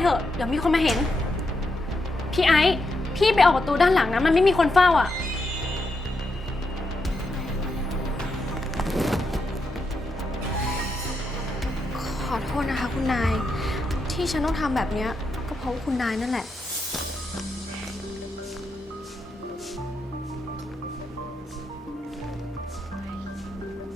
เถอะ เดี๋ยวมีคนมาเห็น พี่ไอซ์พี่ไปออกประตูด้านหลังนะ มันไม่มีคนเฝ้าอะ ขอโทษนะคะ คุณนาย ที่ฉันต้องทำแบบเนี้ยก็เพราะว่าคุณนายนั่นแหละ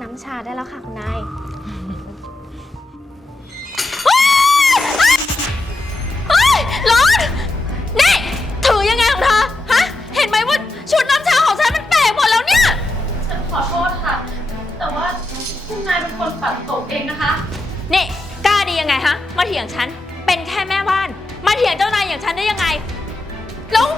น้ำชาได้แล้วค่ะ คุณนาย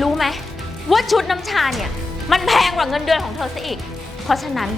รู้ไหมว่าชุดน้ำชาเนี่ย มันแพงกว่าเงินเดือนของเธอซะอีก เพราะฉะนั้น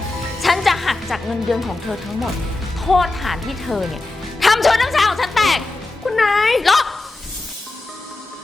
ฉันจะหักจากเงินเดือนของเธอทั้งหมด โทษฐานที่เธอเนี่ยทำชุดน้ำชาของฉันแตก คุณนายลบ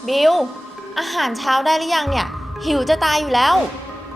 บิลอาหารเช้าได้หรือยังเนี่ย หิวจะตายอยู่แล้ว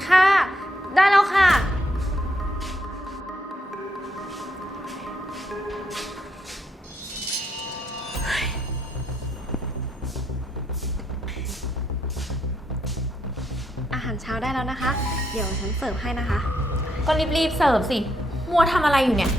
ค่ะ ได้แล้วค่ะาหารเช้าได้แล้วนะคะ เดี๋ยวฉันเสิร์ฟให้นะคะ ก็รีบๆเสิร์ฟสิ มัวทำอะไรอยู่เนี่ย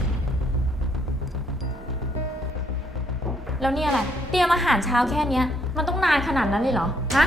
แล้วเนี่ยอะไร เตรียมอาหารเช้าแค่เนี้ย มันต้องนานขนาดนั้นเลยเหรอ ฮะ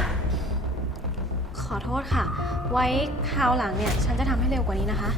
ขอโทษค่ะ ไว้คราวหลังเนี่ย ฉันจะทำให้เร็วกว่านี้นะคะ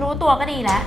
รู้ตัวก็ดีแล้ว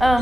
เออ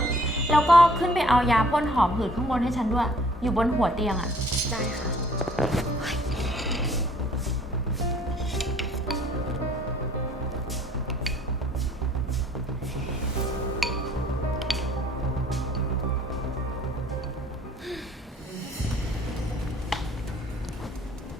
แล้วก็ขึ้นไปเอายาพ่นหอมหืดข้างบนให้ฉันด้วย อยู่บนหัวเตียงอะ ได้ค่ะ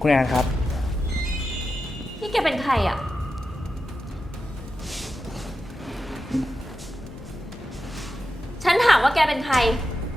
คุณแอนครับ นี่แกเป็นใครอะฉันถามว่าแกเป็นใคร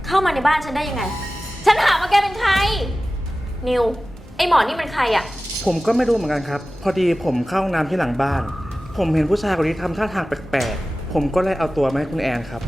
เข้ามาในบ้านฉันได้ยังไง ฉันถามว่าแกเป็นใคร นิว ไอหมอนี่มันใครอะผมก็ไม่รู้เหมือนกันครับ พอดีผมเข้าห้องน้ำที่หลังบ้าน ผมเห็นผู้ชายคนนี้ทำท่าทางแปลกๆ ผมก็เลยเอาตัวมาให้คุณแอนครับ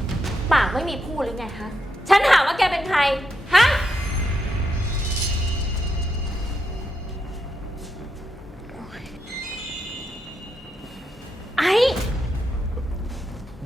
ปากไม่มีพูดหรือไงฮะ ฉันถามว่าแกเป็นใคร ฮะ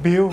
บิล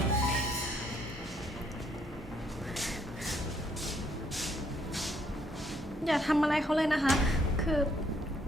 อย่าทำอะไรเขาเลยนะคะ คือ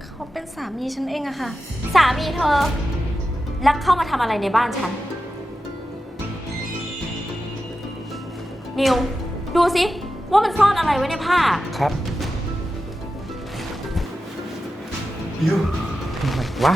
เขาเป็นสามีฉันเองอะค่ะ สามีเธอ แล้วเข้ามาทำอะไรในบ้านฉัน นิว ดูสิ ว่ามันซ่อนอะไรไว้ในผ้า ครับบิลทำไมวะ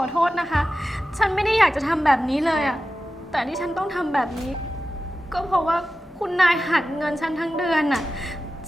อโทษนะคะ ฉันไม่ได้อยากจะทำแบบนี้เลยอะแต่ที่ฉันต้องทำแบบนี้ ก็เพราะว่าคุณนายหักเงินฉันทั้งเดือนน่ะ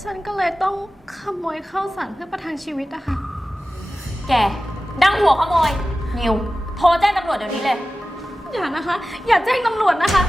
ฉันก็เลยต้องขโมยข้าวสารเพื่อประทังชีวิตอะค่ะ แกดังหัวขโมย นิว โทรแจ้งตำรวจเดี๋ยวนี้เลย อย่านะคะ อย่าแจ้งตำรวจนะคะ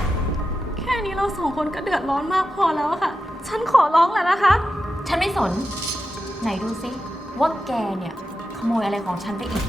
แค่นี้เราสองคนก็เดือดร้อนมากพอแล้วอะค่ะ ฉันขอร้องแหละนะคะ ฉันไม่สน ไหนดูสิว่าแกเนี่ย ขโมยอะไรของฉันไปอีก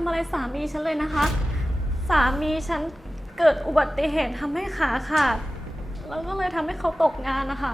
ำอะไรสามีฉันเลยนะคะ สามีฉันเกิดอุบัติเหตุทำให้ขาขาดแล้วก็เลยทำให้เขาตกงานนะคะ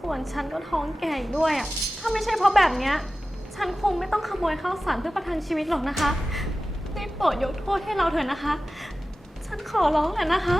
ส่วนฉันก็ท้องแก่อีกด้วยอะถ้าไม่ใช่เพราะแบบเนี้ยฉันคงไม่ต้องขโมยข้าวสารเพื่อประทังชีวิตหรอกนะคะได้โปรดยกโทษให้เราเถอะนะคะ ฉันขอร้องแหละนะคะ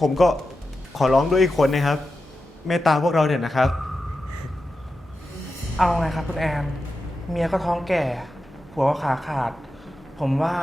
ผมก็ขอร้องด้วยอีกคนนะครับ เมตตาพวกเราเถอะนะครับ เอาไงครับคุณแอน เมียก็ท้องแก่ ผัวก็ขาขาด ผมว่า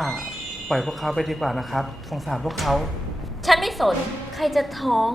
ปล่อยพวกเขาไปดีกว่านะครับ สงสารพวกเขา ฉันไม่สนใครจะท้อง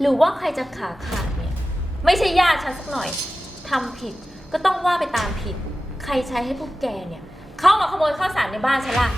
หรือว่าใครจะขาขาดเนี่ย ไม่ใช่ญาติฉันสักหน่อยทำผิดก็ต้องว่าไปตามผิด ใครใช้ให้พวกแกเนี่ย เข้ามาขโมยข้าวสารในบ้านฉันล่ะ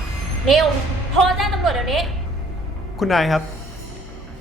นิวโทรแจ้งตำรวจเดี๋ยวนี้ คุณนายครับ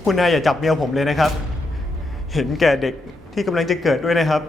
คุณนายอย่าจับเมียผมเลยนะครับ เห็นแก่เด็กที่กำลังจะเกิดด้วยนะครับ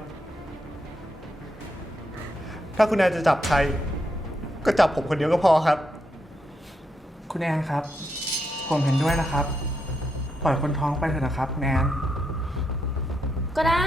ถ้าคุณนายจะจับใคร ก็จับผมคนเดียวก็พอครับ คุณแอนครับ ผมเห็นด้วยนะครับ ปล่อยคนท้องไปเถอะนะครับ คุณแอน ก็ได้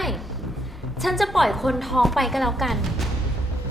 ฉันจะปล่อยคนท้องไปก็แล้วกัน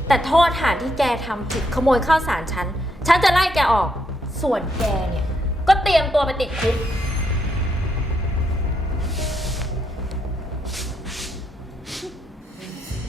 แต่โทษฐานที่แกทำผิดขโมยข้าวสารฉัน ฉันจะไล่แกออก ส่วนแกเนี่ย ก็เตรียมตัวไปติดคุก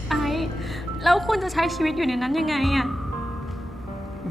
ไอซ์แล้วคุณจะใช้ชีวิตอยู่ในนั้นยังไงอะ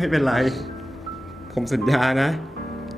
ไม่เป็นไร ผมสัญญานะ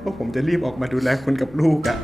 ว่าผมจะรีบออกมาดูแลคุณกับลูกอะ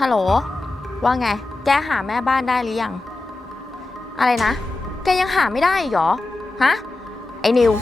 ฮัลโหล ว่าไง แกหาแม่บ้านได้หรือยัง อะไรนะ แกยังหาไม่ได้อีกเหรอ ฮะ ไอ้นิว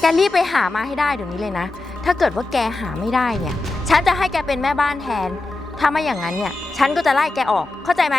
แกรีบไปหามาให้ได้เดี๋ยวนี้เลยนะ ถ้าเกิดว่าแกหาไม่ได้เนี่ย ฉันจะให้แกเป็นแม่บ้านแทน ถ้าไม่อย่างนั้นเนี่ย ฉันก็จะไล่แกออก เข้าใจไหม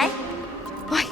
เฮ้ย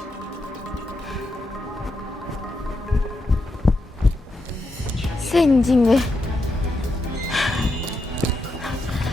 เซ็งจริงเลย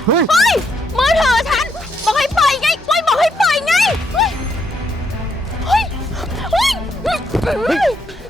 เฮ้ยมือถือฉัน บอกให้ปล่อยไงปล่อยบอกให้ปล่อยไง เฮ้ย เฮ้ย เฮ้ย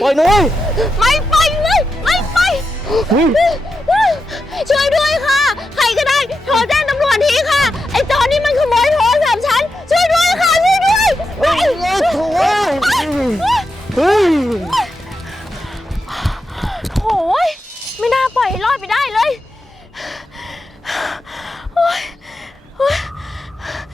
ปล่อยหน่อย ไม่ปล่อยเลย ไม่ปล่อยช่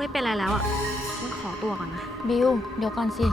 ไม่เป็นอะไรแล้วอะฉันขอตัวก่อนนะ บิว เดี๋ยวก่อนสิ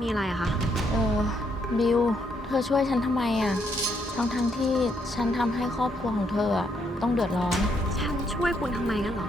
มีอะไรอะคะ เออ บิว เธอช่วยฉันทำไมอะ ทั้งทั้งๆที่ฉันทำให้ครอบครัวของเธออะต้องเดือดร้อน ฉันช่วยคุณทำไมงั้นเหรอ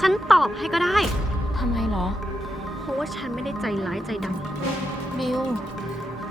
ฉันตอบให้ก็ได้ ทำไมเหรอ เพราะว่าฉันไม่ได้ใจร้ายใจดบิว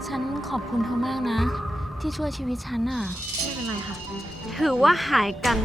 ฉันขอบคุณเธอมากนะ ที่ช่วยชีวิตฉันอะำไม่เป็นไรค่ะ ถือว่าหายกัน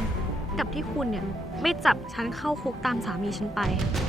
กับที่คุณเนี่ยไม่จับฉันเข้าคุกตามสามีฉันไป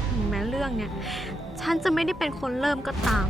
ถึงแม้เรื่องเนี่ย ฉันจะไม่ได้เป็นคนเริ่มก็ตาม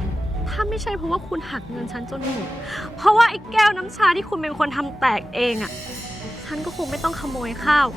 ถ้าไม่ใช่เพราะว่าคุณหักเงินฉันจนหมดเพราะว่าไอ้แก้วน้ำชาที่คุณเป็นคนทำแตกเองอะ่ะฉันก็คงไม่ต้องขโมยข้าว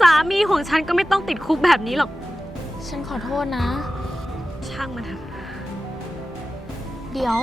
สามีของฉันก็ไม่ต้องติดคุกแบบนี้หรอก ฉันขอโทษนะ ช่างมันเถอะเดี๋ยว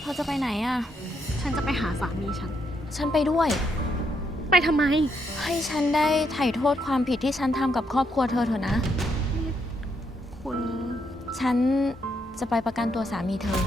เธอจะไปไหนอะฉันจะไปหาสามีฉัน ฉันไปด้วย ไปทำไม ให้ฉันได้ไถ่โทษความผิดที่ฉันทำกับครอบครัวเธอเถอะนะ คุณ ฉันจะไปประกันตัวสามีเธอ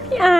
พี่ไอ้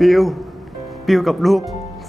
บิว บิวกับลูก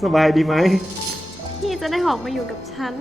สบายดีไหม พี่จะได้ออกมาอยู่กับฉัน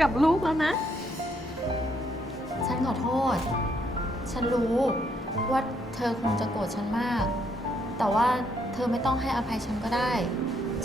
กับลูกแล้วนะ ฉันขอโทษ ฉันรู้ว่าเธอคงจะโกรธฉันมาก แต่ว่าเธอไม่ต้องให้อภัยฉันก็ได้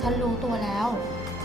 ฉันรู้ตัวแล้ว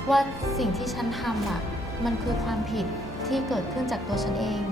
ว่าสิ่งที่ฉันทำอะ มันคือความผิดที่เกิดขึ้นจากตัวฉันเอง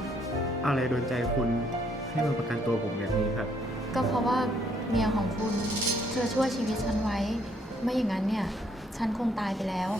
อะไรโดนใจคุณให้มาประกันตัวผมแบบนี้ครับ ก็เพราะว่าเมียของคุณ เธอช่วยชีวิตฉันไว้ ไม่อย่างนั้นเนี่ย ฉันคงตายไปแล้ว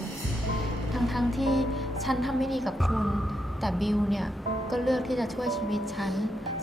ทั้งๆทที่ฉันทำไม่ดีกับคุณ แต่บิลเนี่ย ก็เลือกที่จะช่วยชีวิตฉัน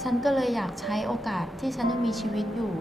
ฉันก็เลยอยากใช้โอกาสที่ฉันยังมีชีวิตอยู่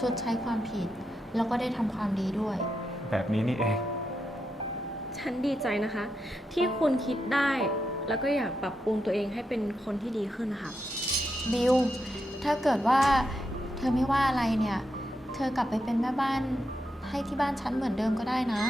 ชดใช้ความผิด แล้วก็ได้ทำความดีด้วย แบบนี้นี่เอง ฉันดีใจนะคะ ที่คุณคิดได้แล้วก็อยากปรับปรุงตัวเองให้เป็นคนที่ดีขึ้นนะคะ บิล ถ้าเกิดว่าเธอไม่ว่าอะไรเนี่ย เธอกลับไปเป็นแม่บ้าน ให้ที่บ้านฉันเหมือนเดิมก็ได้นะ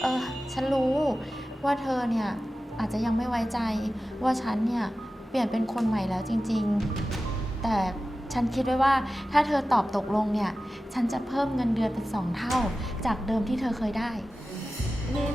เออ ฉันรู้ว่าเธอเนี่ยอาจจะยังไม่ไว้ใจว่าฉันเนี่ยเปลี่ยนเป็นคนใหม่แล้วจริง ๆ แต่ฉันคิดไว้ว่าถ้าเธอตอบตกลงเนี่ย ฉันจะเพิ่มเงินเดือนเป็นสองเท่า จากเดิมที่เธอเคยได้ นี่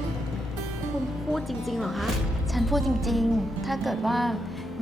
คุณพูดจริงๆเหรอคะ ฉันพูดจริงๆ ถ้าเกิดว่า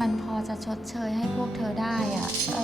มันพอจะชดเชยให้พวกเธอได้อะเอ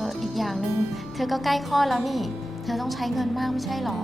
ออีกอย่างหนึ่งเธอก็ใกล้คลอดแล้วนี่ เธอต้องใช้เงินมากไม่ใช่หรอ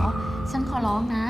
ฉันขอร้องนะ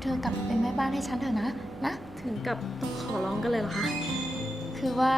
เธอกลับเป็นแม่บ้านให้ฉันเถอะนะ นะ ถึงกับต้องขอร้องกันเลยเหรอคะ คือว่า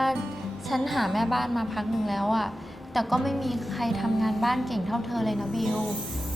ฉันหาแม่บ้านมาพักหนึ่งแล้วอะแต่ก็ไม่มีใครทำงานบ้านเก่งเท่าเธอเลยนะบิล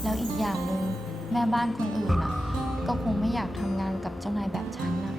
แล้วอีกอย่างหนึ่งแม่บ้านคนอื่นอะก็คงไม่อยากทำงานกับเจ้านายแบบฉันนะ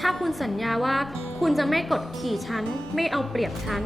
ถ้าคุณสัญญาว่าคุณจะไม่กดขี่ฉัน ไม่เอาเปรียบฉัน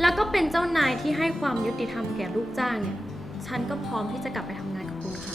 แล้วก็เป็นเจ้านายที่ให้ความยุติธรรมแก่ลูกจ้างเนี่ย ฉันก็พร้อมที่จะกลับไปทำงานกับคุณค่ะ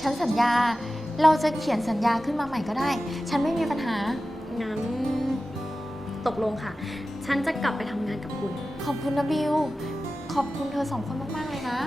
ฉันสัญญา เราจะเขียนสัญญาขึ้นมาใหม่ก็ได้ ฉันไม่มีปัญหา งั้นตกลงค่ะ ฉันจะกลับไปทำงานกับคุณ ขอบคุณนะบิว ขอบคุณเธอสองคนมาก ๆ เลยนะ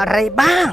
อะไรบ้าง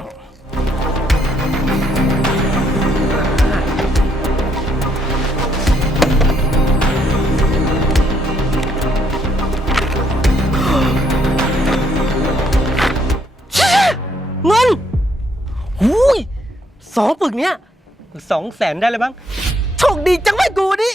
เงินหูยสองปึกเนี้ยสองแสนได้เลยบ้างโชคดีจังไม่กูนี่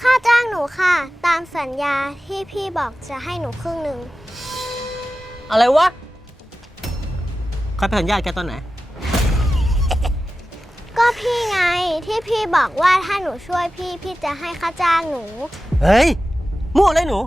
ค่าจ้างหนูค่ะ ตามสัญญาที่พี่บอกจะให้หนูครึ่งหนึ่ง อะไรวะ ใครไปสัญญากับแกตอนไหน ก็พี่ไงที่พี่บอกว่าถ้าหนูช่วยพี่พี่จะให้ค่าจ้างหนู เฮ้ยมั่วเลยหนู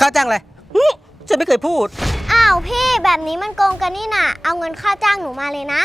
ค่าจ้างอะไรหึฉันไม่เคยพูด อ้าวพี่แบบนี้มันโกงกันนี่น่ะ เอาเงินค่าจ้างหนูมาเลยนะ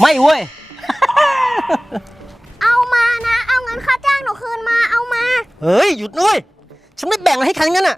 ไม่เว้ย เอามานะ เอาเงินค่าจ้างหนูคืนมาเอามา เฮ้ย หยุดด้วย ฉันไม่แบ่งอะไรให้ใครทั้งนั้นอะ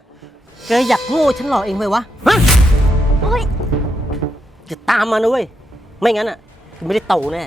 แกอยากโง่ฉันหลอกเองไหมวะฮะโอ๊ย จะตามมานะเว้ย ไม่งั้นอะคือไม่ได้โตแน่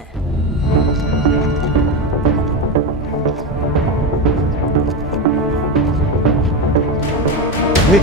เฮ้ย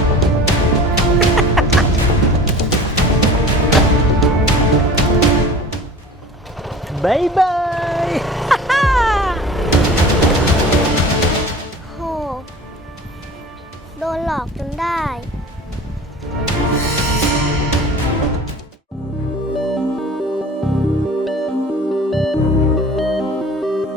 บายบาย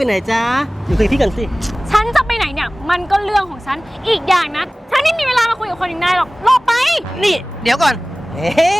ไปไหนจ๊ะอยู่คุยกับพี่กันสิ ฉันจะไปไหนเนี่ย มันก็เรื่องของฉัน อีกอย่างนะ ฉันไม่มีเวลามาคุยกับคนอย่างนายหรอกหลบไป นี่ เดี๋ยวก่อน เฮ้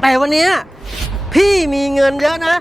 แต่วันเนี้ยพี่มีเงินเยอะนะ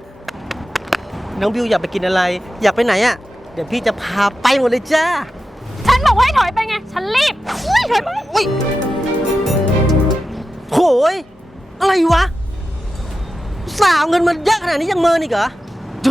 น้องบิวอยากไปกินอะไร อยากไปไหนอะ เดี๋ยวพี่จะพาไปหมดเลยจ้า ฉันบอกว่าให้ถอยไปไง ฉันรีบอุ้ยถอยไปอุ้ยโหยอะไรวะ สาวเงินมันเยอะขนาดนี้ยังเมินอีกเหรอโถ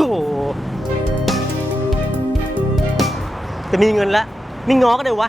แต่มีเงินแล้วไม่ง้อก็ได้วะ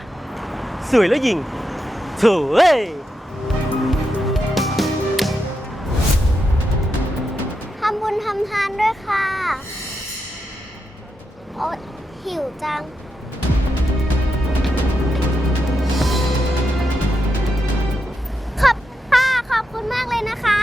สวยแล้วยิงโถ่เอ้ยทำบุญทำทานด้วยค่ะ โอ๊ยหิวจัง ขอบค่ะขอบคุณมากเลยนะคะ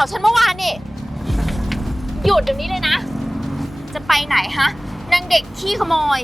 ขโมยกระเป๋าฉันเมื่อวานนี่ หยุดเดี๋ยวนี้เลยนะ จะไปไหนฮะนางเด็กขี้ขโมย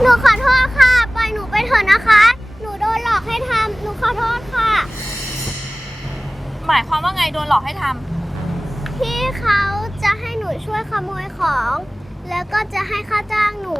หนูขอโทษค่ะ ปล่อยหนูไปเถอะนะคะ หนูโดนหลอกให้ทำหนูขอโทษค่ะ หมายความว่าไงโดนหลอกให้ทำพี่เขาจะให้หนูช่วยขโมยของ แล้วก็จะให้ค่าจ้างหนู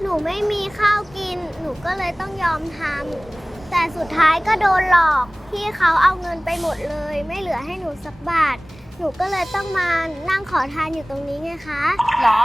หนูไม่มีข้าวกิน หนูก็เลยต้องยอมทำแต่สุดท้ายก็โดนหลอก พี่เขาเอาเงินไปหมดเลย ไม่เหลือให้หนูสักบาท หนูก็เลยต้องมานั่งขอทานอยู่ตรงนี้ไงคะ เหรอ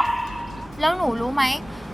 แล้วหนูรู้ไหม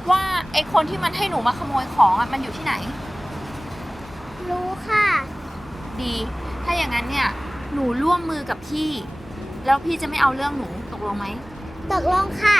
ว่าไอคนที่มันให้หนูมาขโมยของอะมันอยู่ที่ไหน รู้ค่ะ ดี ถ้าอย่างนั้นเนี่ย หนูร่วมมือกับพี่ แล้วพี่จะไม่เอาเรื่องหนูตกลงไหม ตกลงค่ะ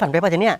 ฝันไปป่ะจ๊ะเนี่ย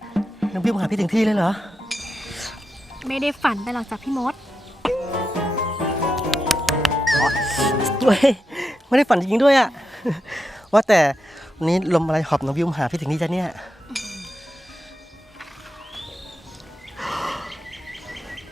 น้องบิวมาหาพี่ถึงที่เลยเหรอ ไม่ได้ฝันไปหรอกจ้ะพี่มดด้วยไม่ได้ฝันจริงๆด้วยอะว่าแต่วันนี้ลมอะไรหอบน้องบิวมาหาพี่ถึงนี่จ้ะเนี่ย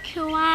คือว่า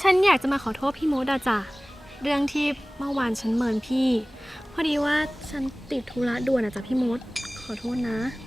ฉันอยากจะมาขอโทษพี่มดอะจ้ะเรื่องที่เมื่อวานฉันเมินพี่ พอดีว่าฉันติดธุระด่วนอะจ้ะพี่มด ขอโทษนะอืม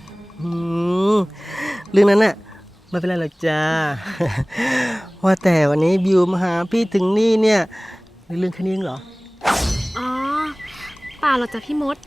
เรื่องนั้นน่ะไม่เป็นไรหรอกจ้า ว่าแต่วันนี้บิวมาหาพี่ถึงนี่เนี่ยเรื่องแค่นี้เองเหรอ อ๋อเปล่าหรอกจ้ะพี่มด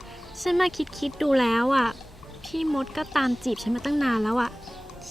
ฉันมาคิดคิดๆดูแล้วอะพี่มดก็ตามจีบฉันมาตั้งนานแล้วอะ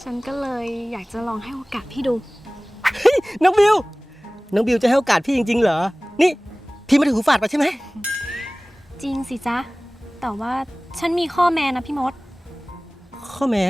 ฉันก็เลยอยากจะลองให้โอกาสพี่ดูน้องบิว น้องบิวจะให้โอกาสพี่จริงๆเหรอ นี่พี่ไม่ได้หูฝาดไปใช่ไหม จริงสิจ๊ะ แต่ว่าฉันมีข้อแม้นะพี่มด ข้อแม้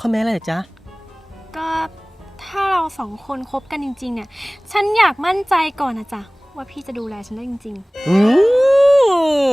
ข้อแม้อะไรเหรอจ๊ะ ก็ถ้าเราสองคนคบกันจริง ๆ เนี่ย ฉันอยากมั่นใจก่อนนะจ๊ะ ว่าพี่จะดูแลฉันได้จริง อืม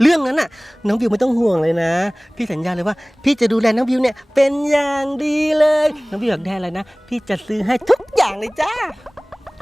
เรื่องนั้นน่ะ น้องบิวไม่ต้องห่วงเลยนะ พี่สัญญาเลยว่า พี่จะดูแลน้องบิวเนี่ย เป็นอย่างดีเลย น้องบิวอยากได้อะไรนะ พี่จะซื้อให้ทุกอย่างเลยจ้า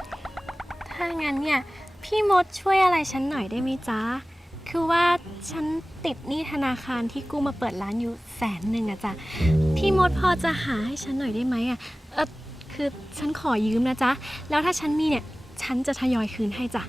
ๆ ถ้างั้นเนี่ย พี่มดช่วยอะไรฉันหน่อยได้ไหมจ๊ะ คือว่าฉันติดหนี้ธนาคารที่กู้มาเปิดร้านอยู่แสนหนึ่งอะจ๊ะพี่มดพอจะหาให้ฉันหน่อยได้ไหมอะเออคือฉันขอยืมนะจ๊ะ แล้วถ้าฉันมีเนี่ย ฉันจะทยอยคืนให้จ้ะ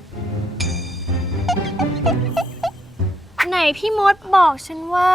ไหนพี่มดบอกฉันว่า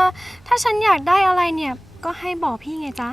ถ้าฉันอยากได้อะไรเนี่ย ก็ให้บอกพี่ไงจ๊ะ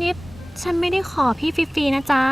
นี่ฉันไม่ได้ขอพี่ฟรีๆนะจ๊ะ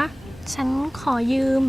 ฉันขอยืม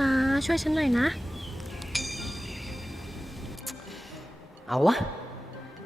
นะ ช่วยฉันหน่อยนะ เอาวะ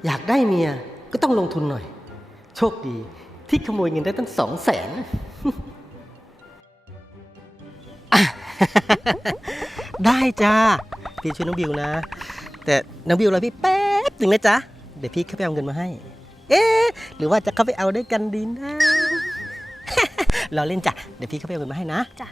อยากได้เมียก็ต้องลงทุนหน่อย โชคดีที่ขโมยเงินได้ตั้งสองแสนได้จ้า พี่ช่วยน้องบิวนะ แต่น้องบิวรอพี่แป๊บหนึ่งนะจ๊ะ เดี๋ยวพี่เข้าไปเอาเงินมาให้ เอ๊ะ หรือว่าจะเข้าไปเอาด้วยกันดีนะเราเล่นจ้ะ เดี๋ยวพี่เข้าไปเอาเงินมาให้นะจ้ะ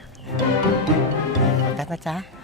แป๊บนะจ๊ะอะ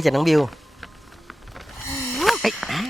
นี่จากน้องบิวเอ้ยอ่า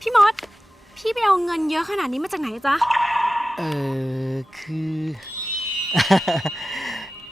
พี่มดพี่ไปเอาเงินเยอะขนาดนี้มาจากไหนจ๊ะ เออคือ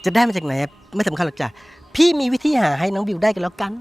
จะได้มาจากไหนอะไม่สำคัญหรอกจ้ะพี่มีวิธีหาให้น้องบิวได้กันแล้วกัน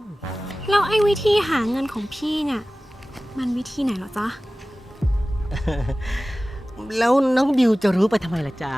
แล้วไอ้วิธีหาเงินของพี่เนี่ย มันวิธีไหนเหรอจ๊ะ แล้วน้องบิวจะรู้ไปทำไมล่ะจ๊ะ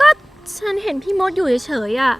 ก็ฉันเห็นพี่มดอยู่เฉยๆอะ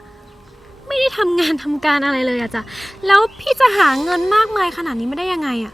ไม่ได้ทำงานทำการอะไรเลยอะจ้ะแล้วพี่จะหาเงินมากมายขนาดนี้ไม่ได้ยังไงอะ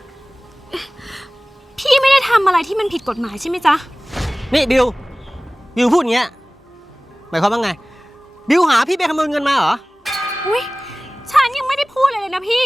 เอ๊ะพี่ไม่ได้ทำอะไรที่มันผิดกฎหมายใช่ไหมจ๊ะ นี่บิวบิวพูดอย่างเงี้ยหมายความว่าไง บิวหาพี่ไปขโมยเงินมาเหรอ อุ้ยฉันยังไม่ได้พูดอะไรเลยนะพี่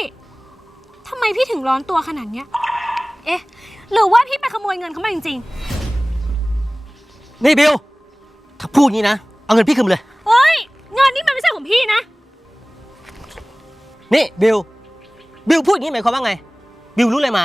ทำไมพี่ถึงร้อนตัวขนาดเนี้ย เอ๊ะ หรือว่าพี่ไปขโมยเงินเขามาจริงนี่บิวถ้าพูดอย่างนี้นะ เอาเงินพี่คืนมาเลยๆ เอ้ย เงินนี่มันไม่ใช่ของพี่นะ นี่บิวบิวพูดอย่างนี้หมายความว่าไง บิวรู้อะไรมา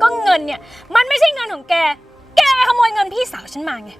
ก็เงินเนี่ย มันไม่ใช่เงินของแก แกไปขโมยเงินพี่สาวฉันมาไง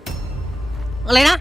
อะไรนะ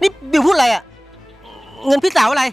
นี่บิวพูดอะไรอะเงินพี่สาวอะไร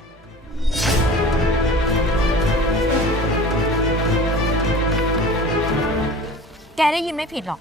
แกได้ยินไม่ผิดหรอก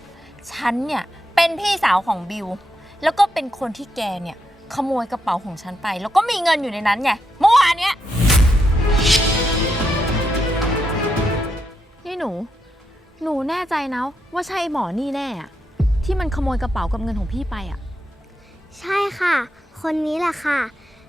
ฉันเนี่ย เป็นพี่สาวของบิว แล้วก็เป็นคนที่แกเนี่ย ขโมยกระเป๋าของฉันไป แล้วก็มีเงินอยู่ในนั้นไงเมื่อวานเนี้ยนี่หนู หนูแน่ใจนะว่าใช่หมอนี่แน่อะที่มันขโมยกระเป๋ากับเงินของพี่ไปอะใช่ค่ะ คนนี้แหละค่ะ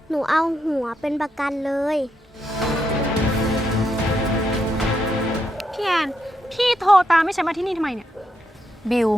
หนูเอาหัวเป็นประกันเลย พี่แอน พี่โทรตามให้ฉันมาที่นี่ทำไมเนี่ย บิว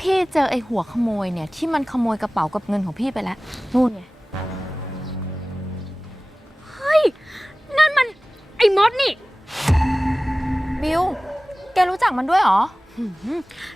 พี่เจอไอ้หัวขโมยเนี่ย ที่มันขโมยกระเป๋ากับเงินของพี่ไปแล้วนู่นไงนั่นมันไอ้มดนี่ บิวแกรู้จักมันด้วยเหรอ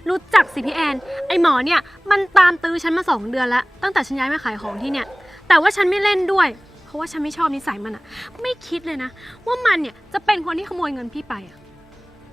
รู้จักสิพี่แอน ไอหมอเนี่ยมันตามตื้อฉันมาสองเดือนแล้ว ตั้งแต่ฉันย้ายมาขายของที่เนี่ย แต่ว่าฉันไม่เล่นด้วย เพราะว่าฉันไม่ชอบนิสัยมันอะไม่คิดเลยนะ ว่ามันเนี่ยจะเป็นคนที่ขโมยเงินพี่ไปอะ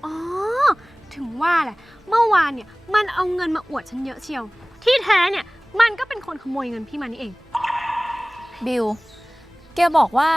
อ๋อ ถึงว่าแหละ เมื่อวานเนี่ยมันเอาเงินมาอวดฉันเยอะเชียว ที่แท้เนี่ยมันก็เป็นคนขโมยเงินพี่มานี่เอง บิวแกบอกว่า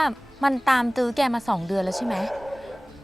มันตามตื้อแกมาสองเดือนแล้วใช่ไหม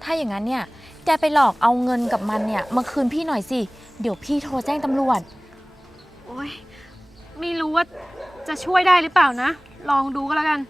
ถ้าอย่างนั้นเนี่ย แกไปหลอกเอาเงินกับมันเนี่ยมาคืนพี่หน่อยสิ เดี๋ยวพี่โทรแจ้งตำรวจ โอ้ยไม่รู้ว่าจะช่วยได้หรือเปล่านะ ลองดูก็แล้วกัน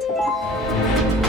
นี่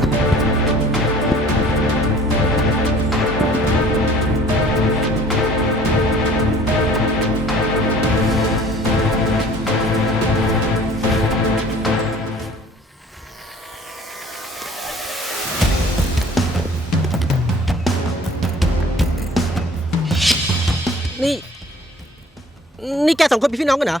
นี่แกสองคนเป็นพี่น้องกันเหรอ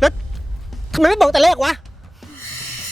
แล้วทำไมไม่บอกแต่แรกวะ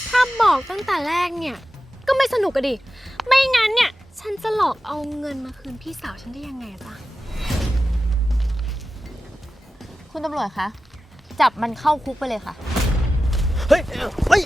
ถ้าบอกตั้งแต่แรกเนี่ย ก็ไม่สนุกอะดิ ไม่งั้นเนี่ย ฉันจะหลอกเอาเงินมาคืนพี่สาวฉันได้ยังไงอะจ๊ะ คุณตำรวจคะ จับมันเข้าคุกไปเลยค่ะ เฮ้ย เฮ้ย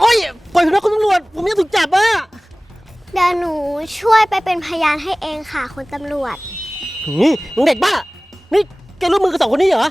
โอ้ยปล่อยผมนะคุณตำรวจ ผมยังถูกจับอะ เดี๋ยวหนูช่วยไปเป็นพยานให้เองค่ะคุณตำรวจ หืมมึงเด็กบ้า นี่แกร่วมมือกับสองคนนี้เหรอ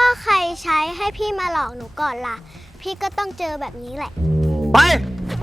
ก็ใครใช้ให้พี่มาหลอกหนูก่อนล่ะ พี่ก็ต้องเจอแบบนี้แหละ ไป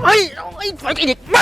ไอ้ไอ้ไอ้เด็กไป